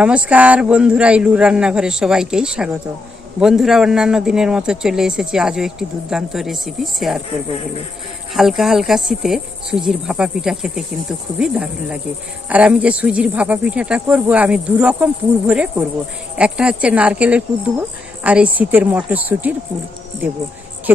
নমস্কার বন্ধুরা ইলু রান্নাঘরে সবাইকেই স্বাগত। বন্ধুরা, অন্যান্য দিনের মতো চলে এসেছি, আজও একটি দুর্দান্ত রেসিপি শেয়ার করব বলে। হালকা হালকা শীতে সুজির ভাপা পিঠা খেতে কিন্তু খুবই দারুণ লাগে। আর আমি যে সুজির ভাপা পিঠাটা করব, আমি দু রকম পুর ভরে করব। একটা হচ্ছে নারকেলের পুর দেবো, আর এই শীতের মটরশুঁটির পুর দেবো।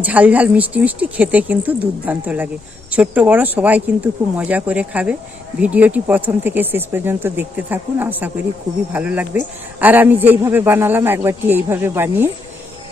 ঝাল ঝাল মিষ্টি মিষ্টি খেতে কিন্তু দুর্দান্ত লাগে। ছোট্ট বড় সবাই কিন্তু খুব মজা করে খাবে। ভিডিওটি প্রথম থেকে শেষ পর্যন্ত দেখতে থাকুন, আশা করি খুবই ভালো লাগবে। আর আমি যেইভাবে বানালাম, একবারটি এইভাবে বানিয়ে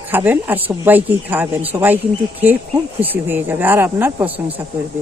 খাবেন আর সবাইকেই খাওয়াবেন। সবাই কিন্তু খেয়ে খুব খুশি হয়ে যাবে আর আপনার প্রশংসা করবে।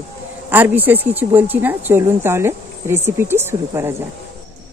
আর বিশেষ কিছু বলছি না, চলুন তাহলে রেসিপিটি শুরু করা যাক।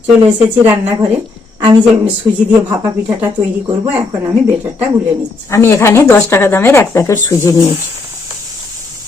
চলে এসেছি রান্নাঘরে। আমি যে সুজি দিয়ে ভাপা পিঠাটা তৈরি করব, এখন আমি বেটারটা গুলে নিচ্ছি। আমি এখানে দশ টাকা দামের এক প্যাকেট সুজি নিয়েছি।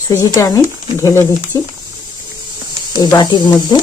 সুজিটা আমি ঢেলে দিচ্ছি এই বাটির মধ্যে।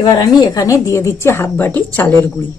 এবার আমি এখানে দিয়ে দিচ্ছি হাফ বাটি চালের গুঁড়ি।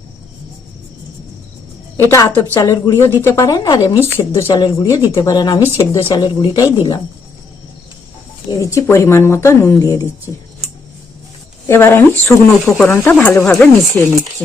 এটা আতপ চালের গুঁড়িও দিতে পারেন আর এমনি সেদ্ধ চালের গুঁড়িও দিতে পারেন। আমি সেদ্ধ চালের গুঁড়িটাই দিলাম। দিয়ে দিচ্ছি পরিমাণ মতো নুন দিয়ে দিচ্ছি। এবার আমি শুকনো উপকরণটা ভালোভাবে মিশিয়ে নিচ্ছি।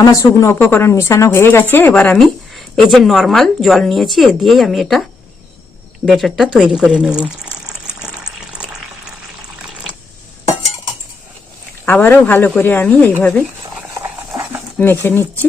আমার শুকনো উপকরণ মিশানো হয়ে গেছে। এবার আমি এই যে নর্মাল জল নিয়েছি, এ দিয়েই আমি এটা ব্যাটারটা তৈরি করে নেব। আবারও ভালো করে আমি এইভাবে মেখে নিচ্ছি।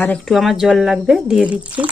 আর একটু আমার জল লাগবে, দিয়ে দিচ্ছি।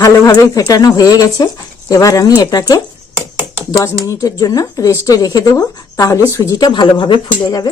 ভালোভাবেই ফেটানো হয়ে গেছে। এবার আমি এটাকে দশ মিনিটের জন্য রেস্টে রেখে দেব, তাহলে সুজিটা ভালোভাবে ফুলে যাবে।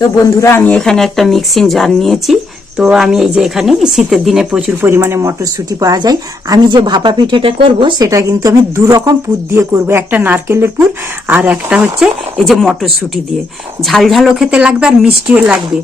তো বন্ধুরা, আমি এখানে একটা মিক্সিং জার নিয়েছি। তো আমি এই যে এখানে শীতের দিনে প্রচুর পরিমাণে মটরশুঁটি পাওয়া যায়। আমি যে ভাপা পিঠেটা করব, সেটা কিন্তু আমি দু রকম পুর দিয়ে করব। একটা নারকেলের পুর আর একটা হচ্ছে এই যে মটরশুঁটি দিয়ে। ঝাল ঝালও খেতে লাগবে আর মিষ্টিও লাগবে।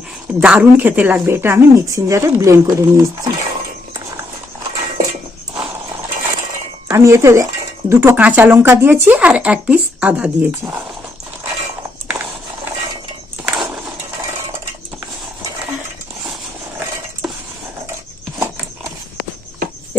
দারুণ খেতে লাগবে। এটা আমি মিক্সিং জারে ব্লেন্ড করে নিয়ে এসেছি। আমি এতে দুটো কাঁচা লঙ্কা দিয়েছি আর এক পিস আদা দিয়েছি।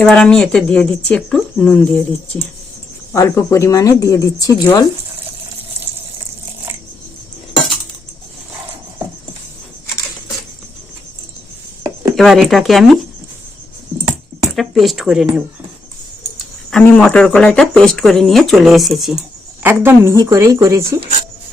এবার আমি এতে দিয়ে দিচ্ছি একটু নুন দিয়ে দিচ্ছি। অল্প পরিমাণে দিয়ে দিচ্ছি জল। এবার এটাকে আমি একটা পেস্ট করে নেব। আমি মটর কলাইটা পেস্ট করে নিয়ে চলে এসেছি। একদম মিহি করেই করেছি।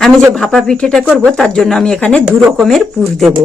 আমি যে ভাপা পিঠেটা করব, তার জন্য আমি এখানে দু রকমের পুর দেব।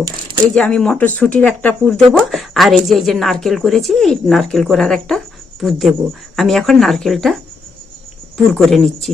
এই যে আমি মটরশুঁটির একটা পুর দেব, আর এই যে এই যে নারকেল করেছি, এই নারকেল করার একটা পুর দেব। আমি এখন নারকেলটা পুর করে নিচ্ছি।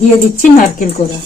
দিয়ে দিচ্ছি নারকেল করা।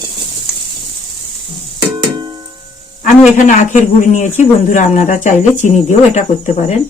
আমি এখানে আখের গুড় নিয়েছি। বন্ধুরা, আপনারা চাইলে চিনি দিয়েও এটা করতে পারেন।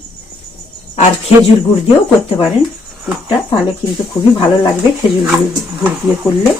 আর খেজুর গুড় দিয়েও করতে পারেন। পুরটা তাহলে কিন্তু খুবই ভালো লাগবে খেজুর গুড় গুড় দিয়ে করলে।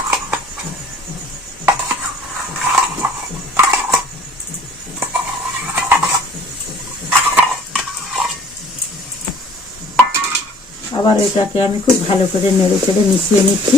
আবার এটাকে আমি খুব ভালো করে নেড়ে চেড়ে মিশিয়ে নিচ্ছি।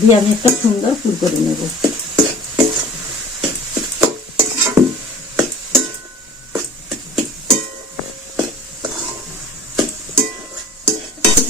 দিয়ে আমি একটা সুন্দর ফুল করে নেব।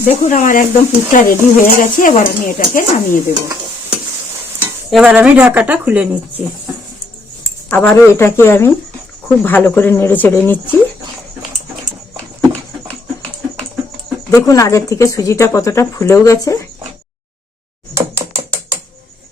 দেখুন, আমার একদম পুরটা রেডি হয়ে গেছে। এবার আমি এটাকে নামিয়ে দেব। এবার আমি ঢাকাটা খুলে নিচ্ছি। আবারও এটাকে আমি খুব ভালো করে নেড়ে চেড়ে নিচ্ছি। দেখুন আগের থেকে সুজিটা কতটা ফুলেও গেছে।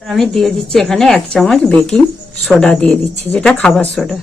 আমি দিয়ে দিচ্ছি এখানে এক চামচ বেকিং সোডা দিয়ে দিচ্ছি, যেটা খাবার সোডা।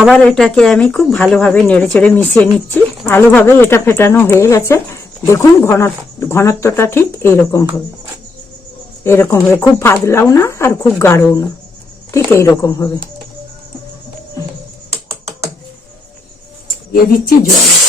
আবার এটাকে আমি খুব ভালোভাবে নেড়ে চেড়ে মিশিয়ে নিচ্ছি। ভালোভাবে এটা ফেটানো হয়ে গেছে। দেখুন ঘন, ঘনত্বটা ঠিক এইরকম হবে। এরকম হবে। খুব পাতলাও না আর খুব গাঢ়ও না। ঠিক এইরকম হবে। দিয়ে দিচ্ছি জল।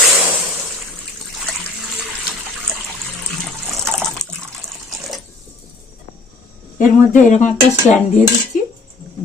এর মধ্যে এরকম একটা স্ট্যান্ড দিয়ে দিচ্ছি।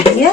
দিয়ে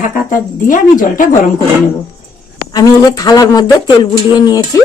ঢাকাটা দিয়ে আমি জলটা গরম করে নেব। আমি এই যে থালার মধ্যে তেল বুলিয়ে নিয়েছি।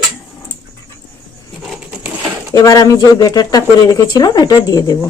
এবার আমি যে ব্যাটারটা করে রেখেছিলাম, এটা দিয়ে দেব।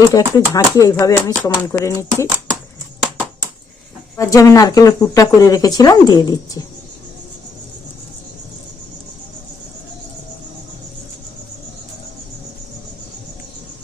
এইটা একটু ঝাঁকি এইভাবে আমি সমান করে নিচ্ছি। এবার যে আমি নারকেলের পুরটা করে রেখেছিলাম, দিয়ে দিচ্ছি।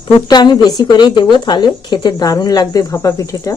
পুরটা আমি বেশি করেই দেবো, তাহলে খেতে দারুণ লাগবে ভাপা পিঠেটা।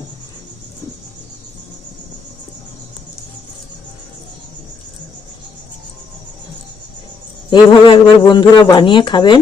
এইভাবে একবার বন্ধুরা বানিয়ে খাবেন।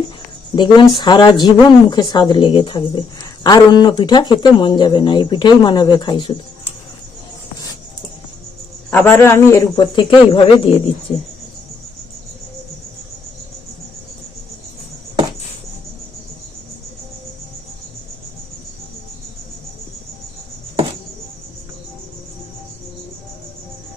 দেখবেন সারা জীবন মুখে স্বাদ লেগে থাকবে। আর অন্য পিঠা খেতে মন যাবে না, এই পিঠাই মনে হবে খাই শুধু। আবারও আমি এর উপর থেকে এইভাবে দিয়ে দিচ্ছি।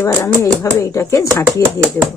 এবার আমি এইভাবে এটাকে ঝাঁকিয়ে দিয়ে দেব।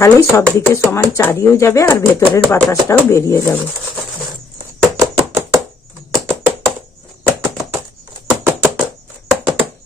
তাহলেই সব দিকে সমান চারিয়েও যাবে আর ভেতরের বাতাসটাও বেরিয়ে যাবে।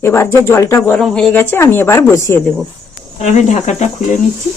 এবার যে জলটা গরম হয়ে গেছে, আমি এবার বসিয়ে দেব। আমি ঢাকাটা খুলে নিচ্ছি।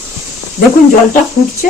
দেখুন, জলটা ফুটছে।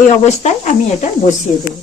এই অবস্থায় আমি এটা বসিয়ে দেব।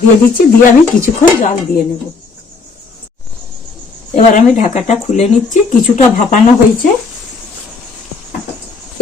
দিয়ে দিচ্ছি, দিয়ে আমি কিছুক্ষণ জাল দিয়ে নেব। এবার আমি ঢাকাটা খুলে নিচ্ছি, কিছুটা ভাপানো হয়েছে।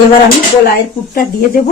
এবার আমি কলাইয়ের পুরটা দিয়ে দেব,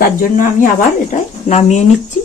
তার জন্য আমি আবার এটা নামিয়ে নিচ্ছি।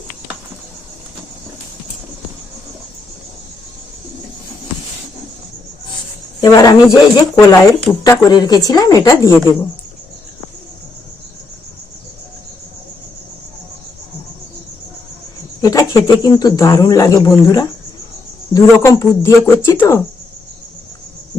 এবার আমি যে এই যে কলাইয়ের পুরটা করে রেখেছিলাম, এটা দিয়ে দেব। এটা খেতে কিন্তু দারুণ লাগে বন্ধুরা। দু রকম পুর দিয়ে করছি তো।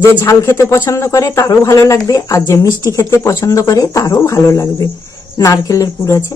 যে ঝাল খেতে পছন্দ করে তারও ভালো লাগবে, আর যে মিষ্টি খেতে পছন্দ করে তারও ভালো লাগবে। নারকেলের পুর আছে,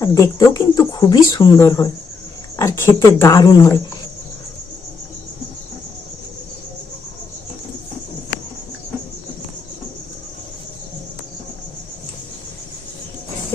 আর দেখতেও কিন্তু খুবই সুন্দর হয়, আর খেতে দারুণ হয়।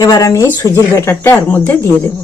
এবার আমি এই সুজির ব্যাটারটা এর মধ্যে দিয়ে দেব।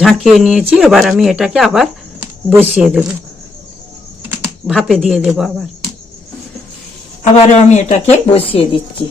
ঝাঁকিয়ে নিয়েছি, এবার আমি এটাকে আবার বসিয়ে দেব। ভাপে দিয়ে দেব আবার। আবারও আমি এটাকে বসিয়ে দিচ্ছি।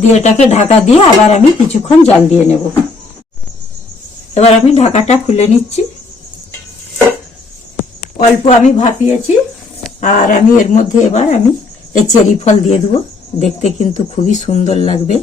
দিয়ে এটাকে ঢাকা দিয়ে আবার আমি কিছুক্ষণ জাল দিয়ে নেব। এবার আমি ঢাকাটা খুলে নিচ্ছি। অল্প আমি ভাপিয়েছি, আর আমি এর মধ্যে এবার আমি এই চেরি ফল দিয়ে দেবো। দেখতে কিন্তু খুবই সুন্দর লাগবে।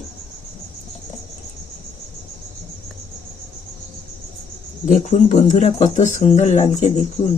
দেখুন বন্ধুরা, কত সুন্দর লাগছে, দেখুন।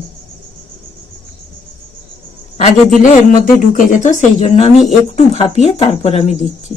আগে দিলে এর মধ্যে ঢুকে যেত, সেই জন্য আমি একটু ভাপিয়ে তারপর আমি দিচ্ছি।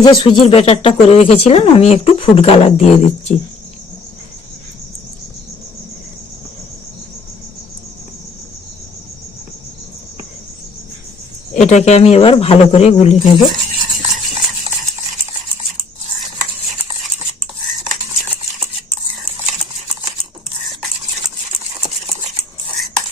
আমি যে সুজির ব্যাটারটা করে রেখেছিলাম, আমি একটু ফুড কালার দিয়ে দিচ্ছি। এটাকে আমি এবার ভালো করে গুলি নেব।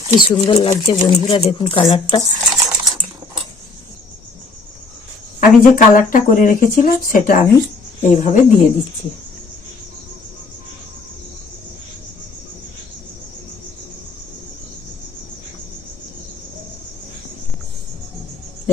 কি সুন্দর লাগছে বন্ধুরা, দেখুন কালারটা। আমি যে কালারটা করে রেখেছিলাম, সেটা আমি এইভাবে দিয়ে দিচ্ছি।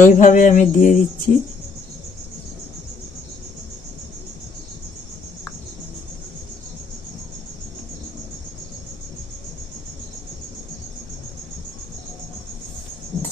এইভাবে আমি দিয়ে দিচ্ছি।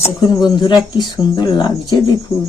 দেখুন বন্ধুরা, কি সুন্দর লাগছে, দেখুন।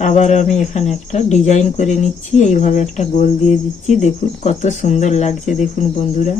আবার আমি এখানে একটা ডিজাইন করে নিচ্ছি, এইভাবে একটা গোল দিয়ে দিচ্ছি। দেখুন, কত সুন্দর লাগছে, দেখুন বন্ধুরা।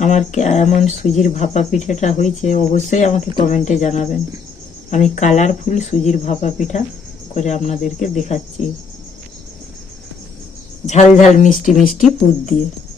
আমার এমন সুজির ভাপা পিঠাটা হয়েছে, অবশ্যই আমাকে কমেন্টে জানাবেন। আমি কালারফুল সুজির ভাপা পিঠা করে আপনাদেরকে দেখাচ্ছি। ঝাল ঝাল মিষ্টি মিষ্টি পুর দিয়ে।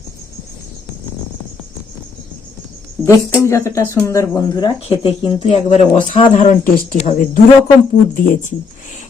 দেখতেও যতটা সুন্দর বন্ধুরা, খেতে কিন্তু একবারে অসাধারণ টেস্টি হবে। দুরকম পুর দিয়েছি।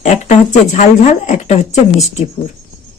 একটা হচ্ছে ঝাল ঝাল একটা হচ্ছে মিষ্টি পুর।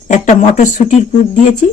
একটা মটরশুটির পুর দিয়েছি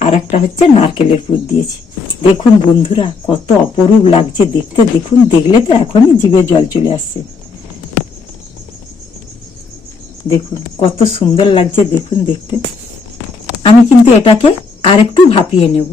আর একটা হচ্ছে নারকেলের পুর দিয়েছি। দেখুন বন্ধুরা, কত অপরূপ লাগছে দেখতে। দেখুন, দেখলে তো এখনই জিভে জল চলে আসছে। দেখুন, কত সুন্দর লাগছে দেখুন দেখতে। আমি কিন্তু এটাকে আরেকটু ভাপিয়ে নেব।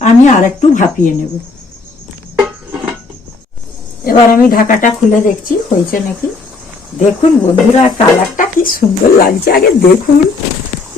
আমি আরেকটু ভাপিয়ে নেব। এবার আমি ঢাকাটা খুলে দেখছি, হয়েছে নাকি? দেখুন বন্ধুরা, কালারটা কি সুন্দর লাগছে। আগে দেখুন,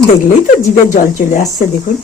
দেখলেই তো জিভের জল চলে আসছে, দেখুন।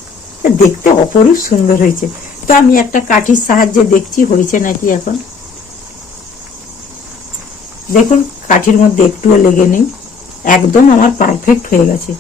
দেখতে অপরূপ সুন্দর হয়েছে। তো আমি একটা কাঠির সাহায্যে দেখছি, হয়েছে নাকি এখন? দেখুন, কাঠির মধ্যে একটুও লেগে নেই। একদম আমার পারফেক্ট হয়ে গেছে।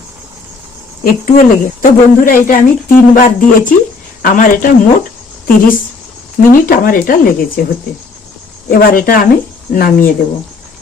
একটুও লেগে তো বন্ধুরা, এটা আমি তিনবার দিয়েছি। আমার এটা মোট তিরিশ মিনিট আমার এটা লেগেছে হতে। এবার এটা আমি নামিয়ে দেব।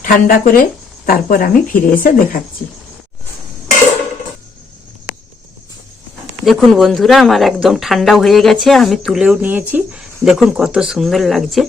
ঠান্ডা করে তারপর আমি ফিরে এসে দেখাচ্ছি। দেখুন বন্ধুরা, আমার একদম ঠান্ডা হয়ে গেছে, আমি তুলেও নিয়েছি। দেখুন কত সুন্দর লাগছে।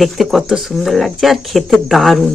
দেখতে কত সুন্দর লাগছে, আর খেতে দারুণ।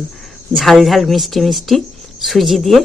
ঝাল ঝাল মিষ্টি মিষ্টি সুজি দিয়ে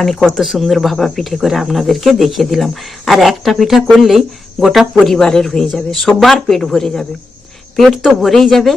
আমি কত সুন্দর ভাপা পিঠে করে আপনাদেরকে দেখিয়ে দিলাম। আর একটা পিঠা করলেই গোটা পরিবারের হয়ে যাবে, সবার পেট ভরে যাবে। পেট তো ভরেই যাবে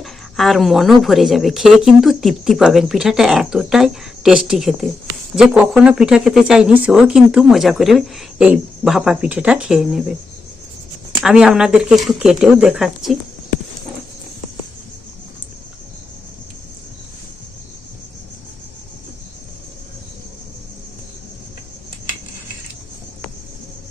আর মনও ভরে যাবে, খেয়ে কিন্তু তৃপ্তি পাবেন। পিঠাটা এতটাই টেস্টি খেতে। যে কখনো পিঠা খেতে চায়নি সেও কিন্তু মজা করে এই ভাপা পিঠেটা খেয়ে নেবে। আমি আপনাদেরকে একটু কেটেও দেখাচ্ছি।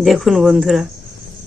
দেখুন বন্ধুরা,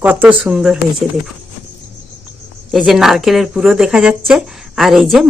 কত সুন্দর হয়েছে, দেখুন। এই যে নারকেলের পুরো দেখা যাচ্ছে, আর এই যে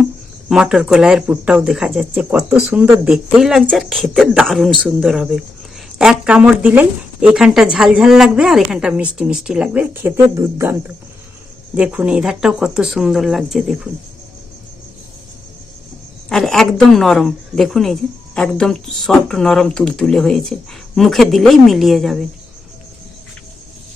মটর কলাইয়ের পুরটাও দেখা যাচ্ছে। কত সুন্দর, দেখতেই লাগছে, আর খেতে দারুণ সুন্দর হবে। এক কামড় দিলেই এখানটা ঝাল ঝাল লাগবে, আর এখানটা মিষ্টি মিষ্টি লাগবে, খেতে দুর্দান্ত। দেখুন, এই ধারটাও কত সুন্দর লাগছে, দেখুন। আর একদম নরম, দেখুন এই যে, একদম সফট নরম তুলতুলে হয়েছে। মুখে দিলেই মিলিয়ে যাবে।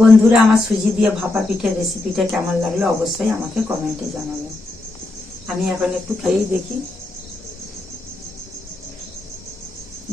বন্ধুরা, আমার সুজি দিয়ে ভাপা পিঠের রেসিপিটা কেমন লাগল অবশ্যই আমাকে কমেন্টে জানাবেন। আমি এখন একটু খেয়েই দেখি।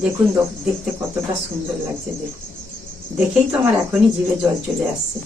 দেখুন দেখতে কতটা সুন্দর লাগছে দেখুন দেখেই তো আমার এখনই জিভে জল চলে আসছে।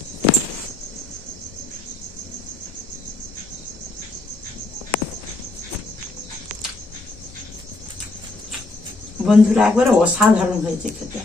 বন্ধুরা, একবার অসাধারণ হয়েছে খেতে।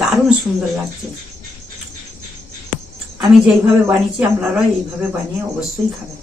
দারুণ সুন্দর লাগছে। আমি যেইভাবে বানিয়েছি, আপনারাও এইভাবে বানিয়ে অবশ্যই খাবেন।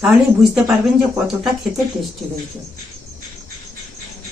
তাহলেই বুঝতে পারবেন যে কতটা খেতে টেস্টি হয়েছে।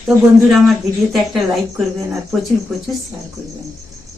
তো বন্ধুরা, আমার ভিডিওতে একটা লাইক করবেন আর প্রচুর প্রচুর শেয়ার করবেন।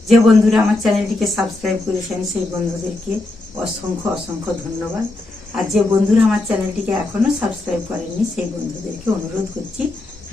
যে বন্ধুরা আমার চ্যানেলটিকে সাবস্ক্রাইব করেছেন, সেই বন্ধুদেরকে অসংখ্য অসংখ্য ধন্যবাদ। আর যে বন্ধুরা আমার চ্যানেলটিকে এখনও সাবস্ক্রাইব করেননি, সেই বন্ধুদেরকে অনুরোধ করছি,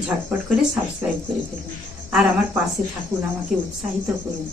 ঝটপট করে সাবস্ক্রাইব করে ফেলুন। আর আমার পাশে থাকুন, আমাকে উৎসাহিত করুন।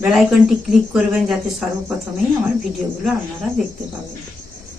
বেলাইকনটি ক্লিক করবেন যাতে সর্বপ্রথমেই আমার ভিডিওগুলো আপনারা দেখতে পাবেন।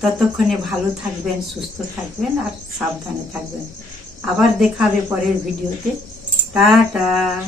ততক্ষণে ভালো থাকবেন, সুস্থ থাকবেন আর সাবধানে থাকবেন। আবার দেখাবে পরের ভিডিওতে। টাটা!